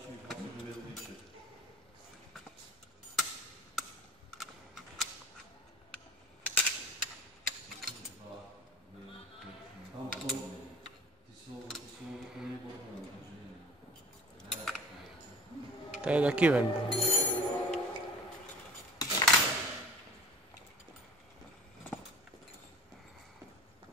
olsun ikası güverildiği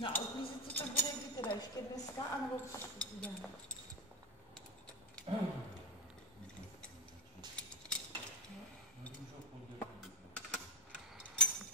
No a uklízet to tak bude kdy teda ještě dneska, anebo příští týden?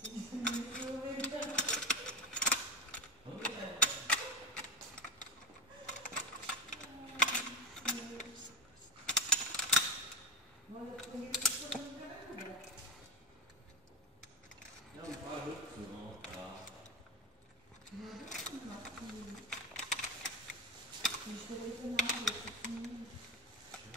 Kluci, ty-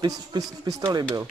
Pis, pis, pistoli byl.